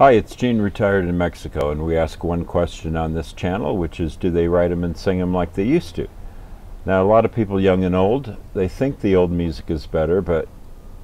Hi, it's Gene retired in Mexico and we ask one question on this channel which is do they write them and sing them like they used to? Now a lot of people young and old they think the old music is better but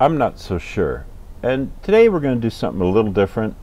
I'm not so sure. And today we're going to do something a little different.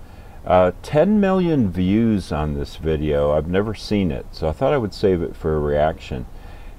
Uh, 10 million views on this video. I've never seen it so I thought I would save it for a reaction.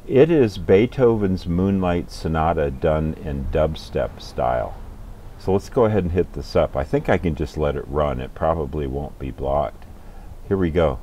It is Beethoven's Moonlight Sonata done in dubstep style so let's go ahead and hit this up. I think I can just let it run. It probably won't be blocked. Here we go.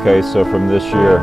Okay, so from this year,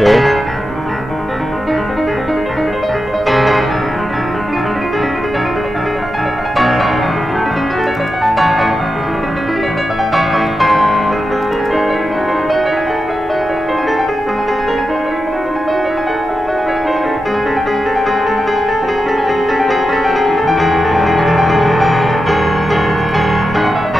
Okay.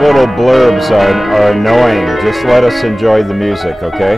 Little blurbs are, are annoying. Just let us enjoy the music, okay?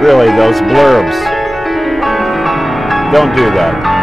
Really, those blurbs. Don't do that.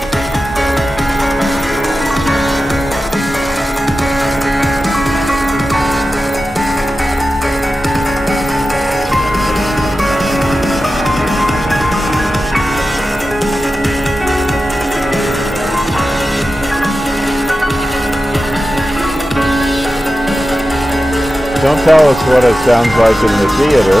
Don't tell us what it sounds like in the theater.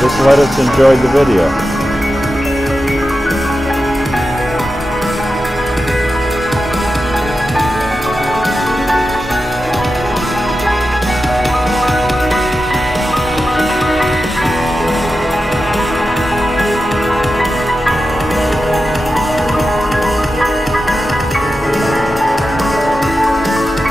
Just let us enjoy the video.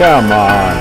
Come on.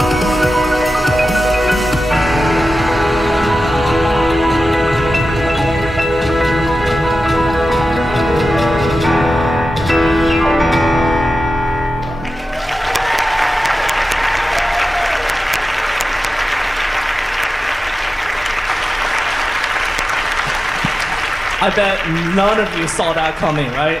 I bet none of you saw that coming, right?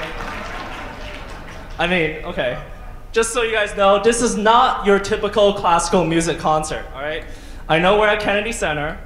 I mean, okay just so you guys know, this is not your typical classical music concert, all right? I know we're at Kennedy Center.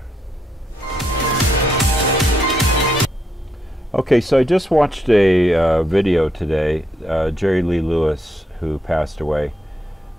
Okay, so I just watched a uh, video today. Uh, Jerry Lee Lewis, who passed away,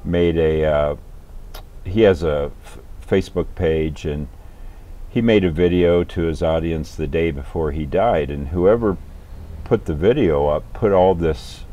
made a, uh, he has a Facebook page and he made a video to his audience the day before he died and whoever put the video up put all this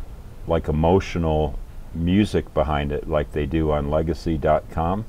like emotional music behind it like they do on legacy.com.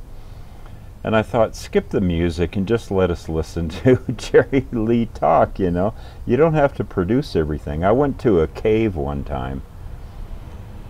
And I thought, skip the music and just let us listen to Jerry Lee talk, you know. You don't have to produce everything. I went to a cave one time,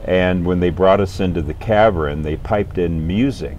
and when they brought us into the cavern, they piped in music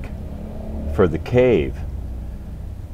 for the cave.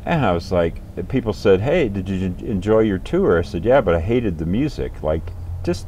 And I was like, people said, hey, did you enjoy your tour? I said, yeah, but I hated the music. Like, just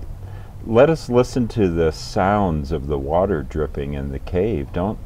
let us listen to the sounds of the water dripping in the cave. Don't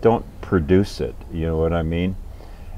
don't produce it. You know what I mean?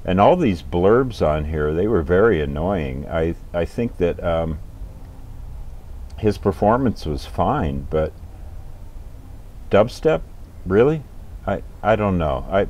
And all these blurbs on here, they were very annoying. I I think that um, his performance was fine, but dubstep, really? I I don't know. I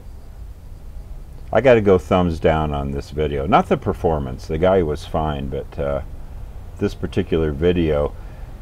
I got to go thumbs down on this video. Not the performance. The guy was fine, but uh, this particular video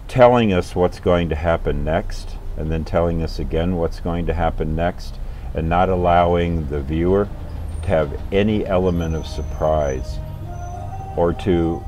telling us what's going to happen next and then telling us again what's going to happen next and not allowing the viewer to have any element of surprise or to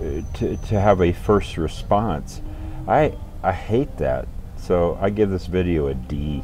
uh, to, to have a first response. I I hate that. So I give this video a D.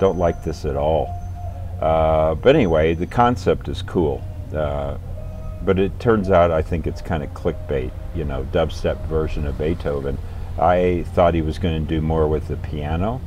Don't like this at all. Uh, but anyway, the concept is cool. Uh, but it turns out I think it's kind of clickbait, you know, dubstep version of Beethoven. I thought he was going to do more with the piano,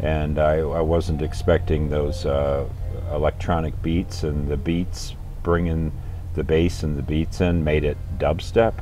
and I, I wasn't expecting those uh, electronic beats, and the beats bringing the bass and the beats in made it dubstep.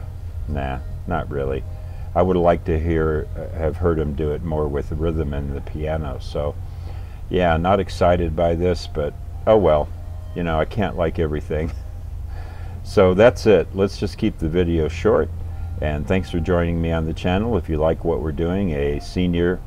Nah, not really. I would have liked to hear, uh, have heard him do it more with the rhythm and the piano. So, yeah, not excited by this, but oh well. You know, I can't like everything. So that's it. Let's just keep the video short. And thanks for joining me on the channel. If you like what we're doing, a senior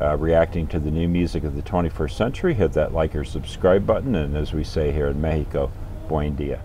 uh, reacting to the new music of the 21st century, hit that like or subscribe button. And as we say here in Mexico, buen dia.